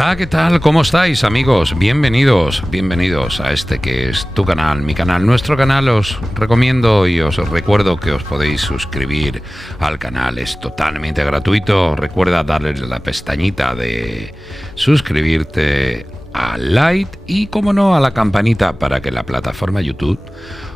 Hola, ¿qué tal? ¿Cómo estáis amigos? Bienvenidos, bienvenidos a este que es tu canal, mi canal, nuestro canal. Os recomiendo y os recuerdo que os podéis suscribir al canal, es totalmente gratuito. Recuerda darle la pestañita de suscribirte a like y, como no, a la campanita para que la plataforma YouTube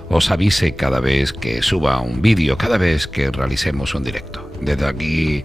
os avise cada vez que suba un vídeo, cada vez que realicemos un directo. Desde aquí,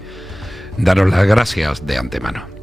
daros las gracias de antemano.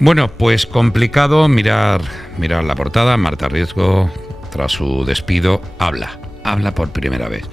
Bueno, pues complicado mirar, mirar la portada. Marta Riesgo, tras su despido, habla, habla por primera vez.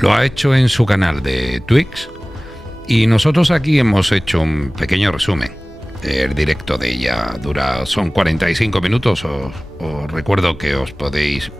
Lo ha hecho en su canal de Twix y nosotros aquí hemos hecho un pequeño resumen. El directo de ella dura, son 45 minutos. Os, recuerdo que os podéis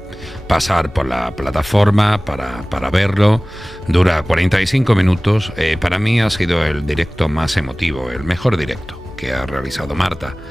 pasar por la plataforma para, verlo. Dura 45 minutos. Eh, para mí ha sido el directo más emotivo, el mejor directo que ha realizado Marta.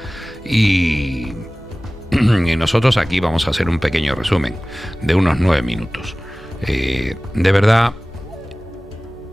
Y, nosotros aquí vamos a hacer un pequeño resumen de unos nueve minutos. Eh, de verdad,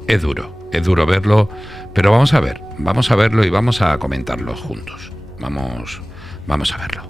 es duro, es duro verlo, pero vamos a ver, vamos a verlo y vamos a comentarlo juntos. Vamos, vamos a verlo.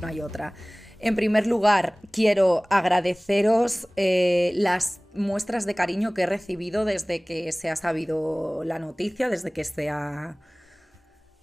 No hay otra. En primer lugar, quiero agradeceros eh, las muestras de cariño que he recibido desde que se ha sabido la noticia, desde que se ha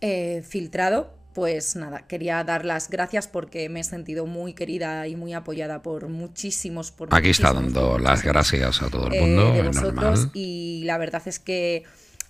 eh, filtrado, pues nada, quería dar las gracias porque me he sentido muy querida y muy apoyada por muchísimos. Por Aquí está dando las gracias a todo el mundo, eh, Y la verdad es que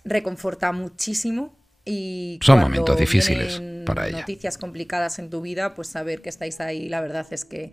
reconforta muchísimo. Y Son momentos difíciles para ella. Noticias complicadas en tu vida, pues saber que estáis ahí, la verdad es que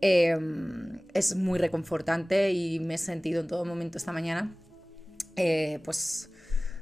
em, es muy reconfortante y me he sentido en todo momento esta mañana, eh, pues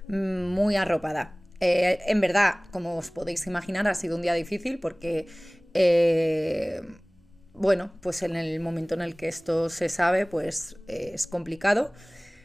muy arropada. Eh, en verdad, como os podéis imaginar, ha sido un día difícil porque, eh, bueno, pues en el momento en el que esto se sabe, pues eh, es complicado.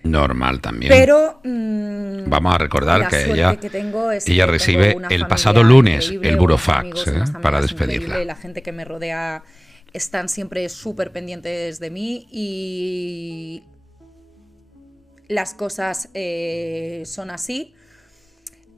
Normal también. Pero mm, vamos a recordar que ella, ella recibe el pasado lunes el burofax para despedirla. La gente que me rodea están siempre súper pendientes de mí y las cosas son así.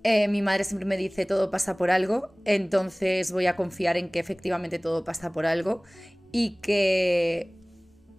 Eh, mi madre siempre me dice todo pasa por algo, entonces voy a confiar en que efectivamente todo pasa por algo y que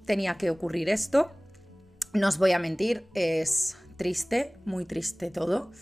tenía que ocurrir esto. No os voy a mentir, es triste, muy triste todo,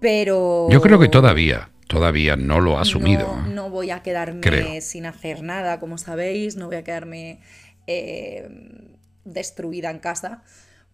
pero... Yo creo que todavía, todavía no lo ha asumido. No, voy a quedarme sin hacer nada, como sabéis, no voy a quedarme eh, destruida en casa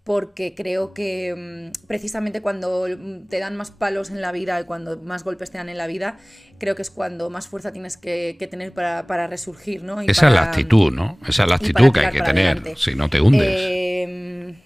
porque creo que mm, precisamente cuando mm, te dan más palos en la vida y cuando más golpes te dan en la vida, creo que es cuando más fuerza tienes que, tener para, resurgir, ¿no? Esa es la actitud, ¿no? Esa es la actitud que hay que tener, si no te hundes. Em,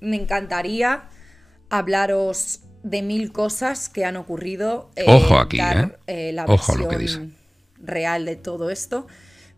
me encantaría hablaros de mil cosas que han ocurrido. Eh, Ojo aquí, ¿eh? ¿eh? la Ojo lo que dice. real de todo esto,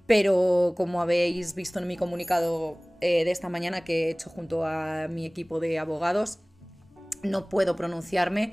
pero como habéis visto en mi comunicado eh, de esta mañana que he hecho junto a mi equipo de abogados. No puedo pronunciarme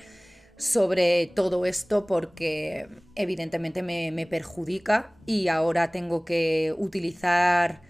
sobre todo esto porque evidentemente me, perjudica y ahora tengo que utilizar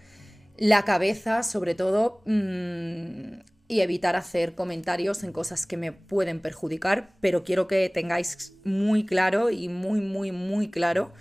la cabeza sobre todo mm, y evitar hacer comentarios en cosas que me pueden perjudicar, pero quiero que tengáis muy claro y muy, muy, muy claro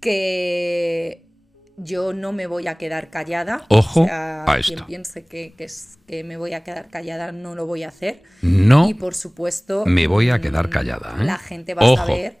que yo no me voy a quedar callada. Ojo a esto. Quien piense que, es, que me voy a quedar callada no lo voy a hacer. No. Y por supuesto. Me voy a quedar callada. ¿eh? La gente va a saber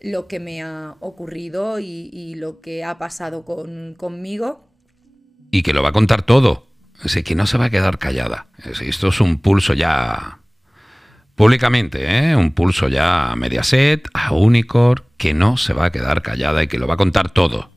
lo que me ha ocurrido y, lo que ha pasado con, conmigo. Y que lo va a contar todo. Así que no se va a quedar callada. Esto es un pulso ya. Públicamente, ¿eh? un pulso ya a Mediaset, a Unicor, que no se va a quedar callada y que lo va a contar todo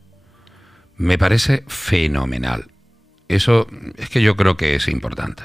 me parece fenomenal. Eso es que yo creo que es importante.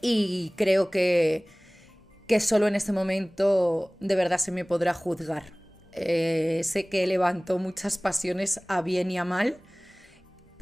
Y creo que, que solo en este momento de verdad se me podrá juzgar. Eh, sé que levantó muchas pasiones a bien y a mal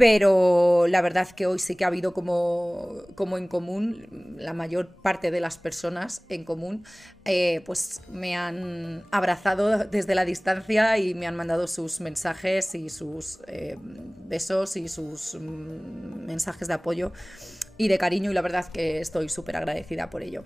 pero la verdad que hoy sí que ha habido como, como en común, la mayor parte de las personas en común, eh, pues me han abrazado desde la distancia y me han mandado sus mensajes y sus eh, besos y sus mm, mensajes de apoyo y de cariño y la verdad que estoy súper agradecida por ello.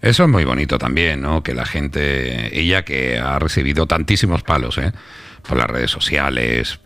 Eso es muy bonito también, ¿no? Que la gente, ella que ha recibido tantísimos palos, ¿eh? Por las redes sociales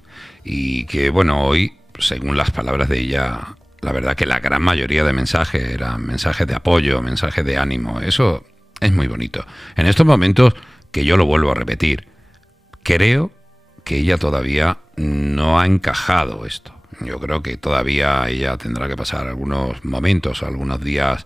y que, bueno, hoy, según las palabras de ella, la verdad que la gran mayoría de mensajes eran mensajes de apoyo, mensajes de ánimo. Eso es muy bonito. En estos momentos, que yo lo vuelvo a repetir, creo que ella todavía no ha encajado esto. Yo creo que todavía ella tendrá que pasar algunos momentos, algunos días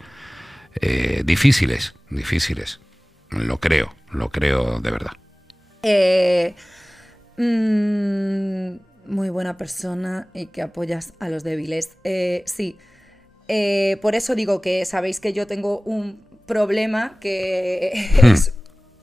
eh, difíciles, difíciles. Lo creo, lo creo de verdad. Eh, mm, muy buena persona y que apoyas a los débiles. Eh, sí, por eso digo que sabéis que yo tengo un problema que hmm.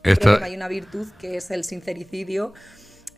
es problema y una virtud que es el sincericidio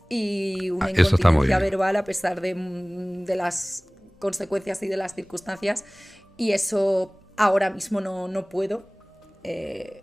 y una ah, incontinencia verbal a pesar de, de las consecuencias y de las circunstancias y eso Ahora mismo no, puedo. Eh,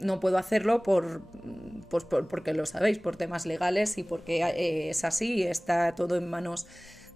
no puedo hacerlo pues por, porque lo sabéis, por temas legales y porque eh, es así, está todo en manos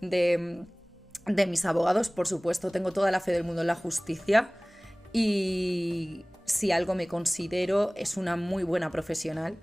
de, de, mis abogados. Por supuesto, tengo toda la fe del mundo en la justicia y si algo me considero es una muy buena profesional.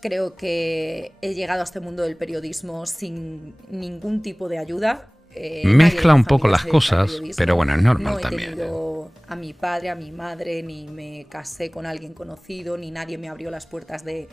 Creo que he llegado a este mundo del periodismo sin ningún tipo de ayuda. Eh, Mezcla un poco las cosas, pero bueno, es normal no he también. Tenido a mi padre, a mi madre, ni me casé con alguien conocido, ni nadie me abrió las puertas de,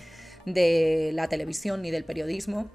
la televisión ni del periodismo.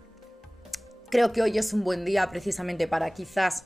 Creo que hoy es un buen día precisamente para quizás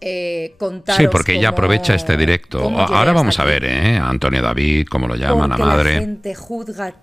eh, contaros Sí, porque ella aprovecha este directo. Ahora vamos a ver, ¿eh? Antonio David, cómo lo llaman, a madre. La gente juzga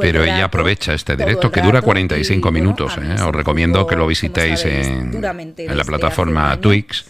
pero ella aprovecha este directo que dura 45 minutos. ¿eh? Os recomiendo que lo visitéis en, la plataforma Twix.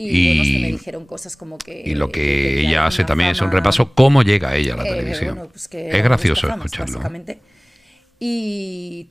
Y, lo que ella hace también es un repaso cómo llega ella a la eh, televisión. Pues es gracioso escucharlo. Y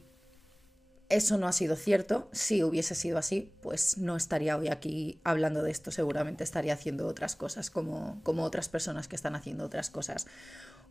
eso no ha sido cierto. Si hubiese sido así, pues no estaría hoy aquí hablando de esto. Seguramente estaría haciendo otras cosas como, como otras personas que están haciendo otras cosas.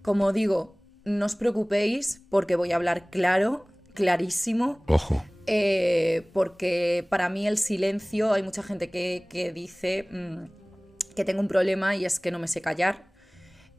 Como digo, no os preocupéis porque voy a hablar claro, clarísimo. Ojo. Eh, porque para mí el silencio, hay mucha gente que, dice mm, que tengo un problema y es que no me sé callar.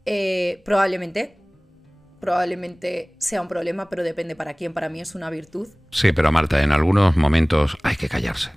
Eh, probablemente, probablemente sea un problema, pero depende para quién. Para mí es una virtud. Sí, pero Marta, en algunos momentos hay que callarse.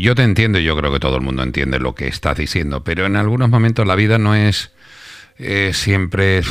Yo te entiendo y yo creo que todo el mundo entiende lo que estás diciendo, pero en algunos momentos la vida no es eh, siempre,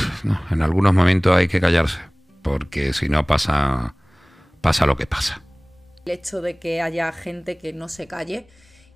en algunos momentos hay que callarse, porque si no pasa, pasa lo que pasa. El hecho de que haya gente que no se calle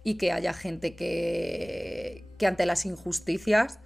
y que haya gente que, ante las injusticias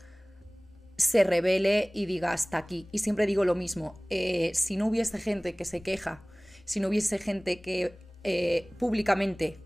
se revele y diga hasta aquí. Y siempre digo lo mismo, eh, si no hubiese gente que se queja, si no hubiese gente que eh, públicamente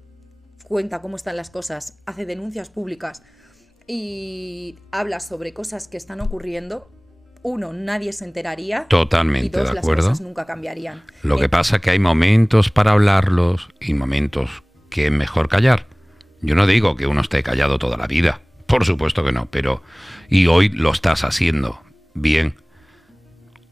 cuenta cómo están las cosas, hace denuncias públicas, y habla sobre cosas que están ocurriendo, uno, nadie se enteraría. Totalmente y dos, de acuerdo. Las cosas nunca cambiarían. Lo que eh, pasa es que hay momentos para hablarlos y momentos que es mejor callar. Yo no digo que uno esté callado toda la vida, por supuesto que no, pero y hoy lo estás haciendo bien.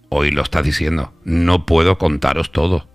Hoy lo estás diciendo. No puedo contaros todo.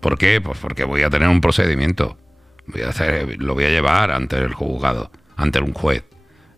¿Por qué? Pues porque voy a tener un procedimiento. Voy a hacer, lo voy a llevar ante el juzgado, ante un juez.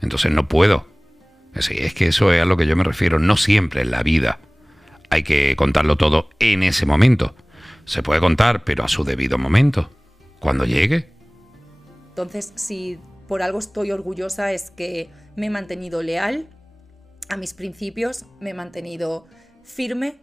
Entonces no puedo. Es que eso es a lo que yo me refiero. No siempre en la vida hay que contarlo todo en ese momento. Se puede contar, pero a su debido momento, cuando llegue. Entonces, si por algo estoy orgullosa es que me he mantenido leal a mis principios, me he mantenido firme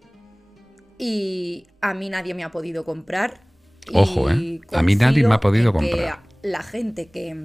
y a mí nadie me ha podido comprar. Ojo, ¿eh? A mí nadie me ha podido comprar. la gente que,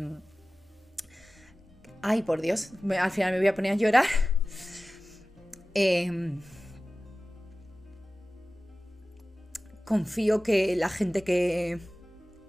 Ay, por Dios, al final me voy a poner a llorar. Em, confío que la gente que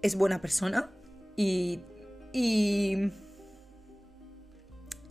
es buena persona y, y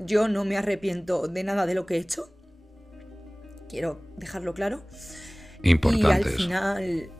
yo no me arrepiento de nada de lo que he hecho. Quiero dejarlo claro. Importante. Y al final.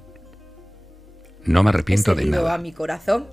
No me arrepiento de nada. a mi corazón.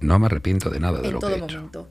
No me arrepiento de nada de lo que he momento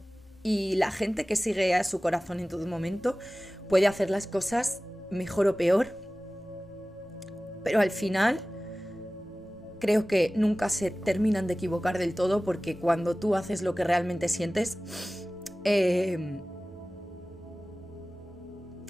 y la gente que sigue a su corazón en todo momento puede hacer las cosas mejor o peor, pero al final creo que nunca se terminan de equivocar del todo porque cuando tú haces lo que realmente sientes em,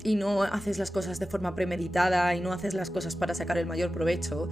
y no haces las cosas de forma premeditada y no haces las cosas para sacar el mayor provecho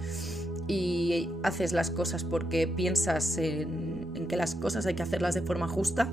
y haces las cosas porque piensas en, en que las cosas hay que hacerlas de forma justa,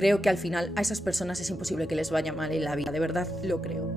creo que al final a esas personas es imposible que les vaya mal en la vida, de verdad lo creo.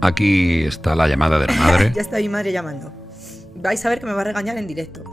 Aquí está la llamada de la madre. ya está mi madre llamando. Vais a ver que me va a regañar en directo.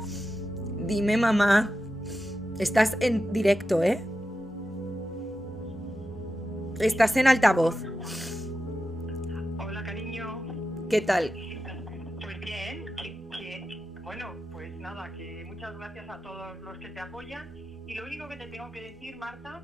Dime, mamá. Estás en directo, ¿eh? Estás en altavoz. Hola, cariño. ¿Qué tal? Pues bien, que, que- bueno, pues nada, que muchas gracias a todos los que te apoyan. Y lo único que te tengo que decir, Marta,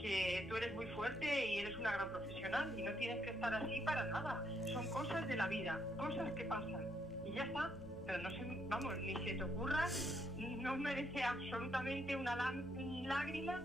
que tú eres muy fuerte y eres una gran profesional y no tienes que estar así para nada. Son cosas de la vida, cosas que pasan. Y ya está. Pero no se, vamos, ni se te ocurra, no merece absolutamente una lá- lágrima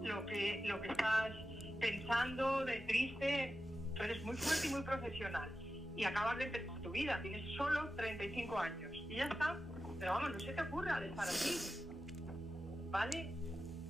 lo que, lo que estás pensando de triste. Tú eres muy fuerte y muy profesional. Y acabas de empezar tu vida, tienes solo 35 años. Y ya está. Pero vamos, no se te ocurra de estar así. ¿Vale?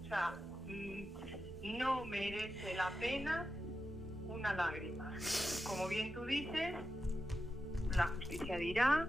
O sea, mm, no merece la pena una lágrima. Como bien tú dices, la justicia dirá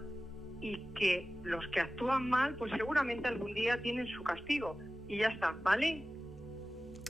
y que los que actúan mal, pues seguramente algún día tienen su castigo. Y ya está, ¿vale?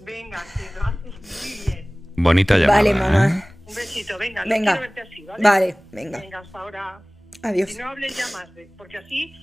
Venga, que lo haces muy bien. Bonita llamada. Vale, ¿eh? mamá. Un besito, venga, no Venga. quiero verte así, ¿vale? Vale, venga. Venga, hasta ahora. Adiós. Y no hables ya más, de- porque así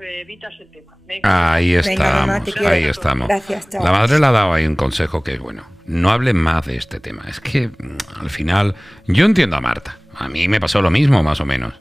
eh, evitas el tema. Venga. Ahí Venga, estamos, ahí estamos. Gracias. La madre le ha dado ahí un consejo que es bueno. No hablen más de este tema. Es que mm, al final, yo entiendo a Marta. A mí me pasó lo mismo, más o menos.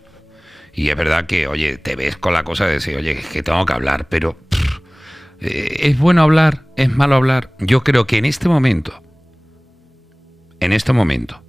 Y es verdad que, oye, te ves con la cosa de decir, oye, es que tengo que hablar, pero pff, eh, es bueno hablar, es malo hablar. Yo creo que en este momento, en este momento,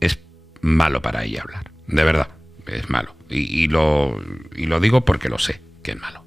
es malo para ella hablar. De verdad, es malo. Y, y lo, y lo digo porque lo sé, que es malo.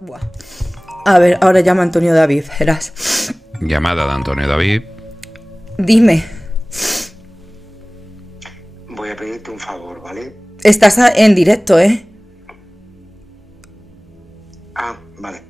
Buah. A ver, ahora llama Antonio David, verás. Llamada de Antonio David. Dime, Voy a pedirte un favor, ¿vale? estás en directo, ¿eh? Ah, vale.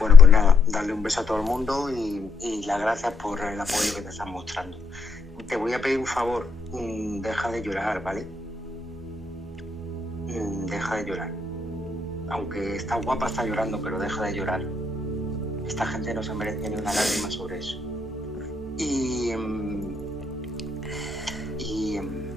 Bueno, pues nada, darle un beso a todo el mundo y, y las gracias por el apoyo que te están mostrando. Te voy a pedir un favor, mm, deja de llorar, ¿vale? Mm, Deja de llorar. Aunque está guapa, está llorando, pero deja de llorar. Esta gente no se merece ni una lágrima sobre eso. Y... mm, Y... mm,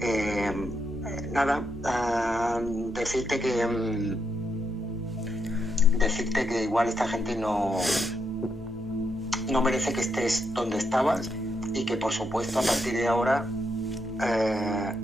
eh, nada, ah, decirte que decirte que igual esta gente no no merece que estés donde estabas y que por supuesto a partir de ahora eh,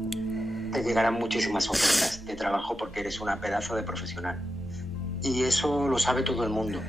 te llegarán muchísimas ofertas de trabajo porque eres una pedazo de profesional. Y eso lo sabe todo el mundo.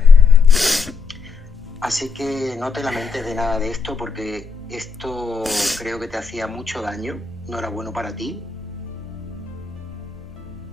Así que no te lamentes de nada de esto porque esto creo que te hacía mucho daño. No era bueno para ti.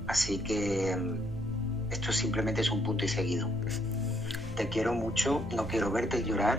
Así que mm, esto simplemente es un punto y seguido. Te quiero mucho, no quiero verte llorar.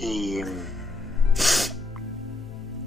Y,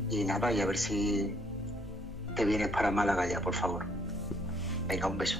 y nada, y a ver si te vienes para Málaga ya, por favor. Venga, un beso.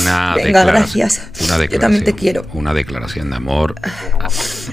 Una Venga, gracias. Una Yo también te quiero. Una declaración de amor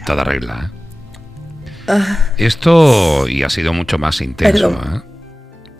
toda regla. ¿eh? Ah, Esto y ha sido mucho más intenso. ¿eh?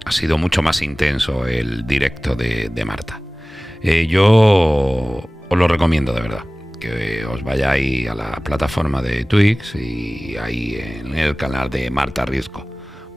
Ha sido mucho más intenso el directo de, de Marta. Eh, yo os lo recomiendo de verdad. Que os vayáis a la plataforma de Twix y ahí en el canal de Marta Riesco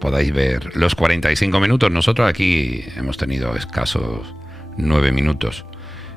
podáis ver los 45 minutos. Nosotros aquí hemos tenido escasos 9 minutos.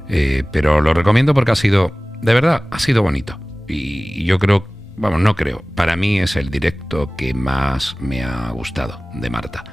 Eh, pero lo recomiendo porque ha sido, de verdad, ha sido bonito. Y, yo creo, vamos, no creo, para mí es el directo que más me ha gustado de Marta.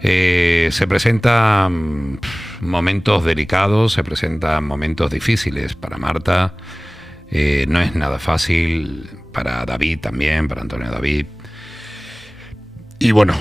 Eh, se presentan momentos delicados, se presentan momentos difíciles para Marta. Eh, no es nada fácil para David también, para Antonio David. Y bueno,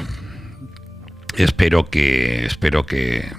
espero que espero que,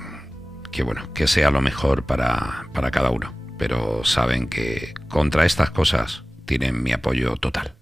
que bueno, que sea lo mejor para, para cada uno. Pero saben que contra estas cosas tienen mi apoyo total.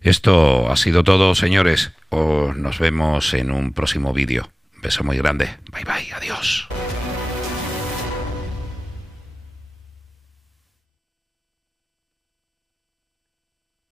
Esto ha sido todo, señores. Os nos vemos en un próximo vídeo. Beso muy grande. Bye bye. Adiós.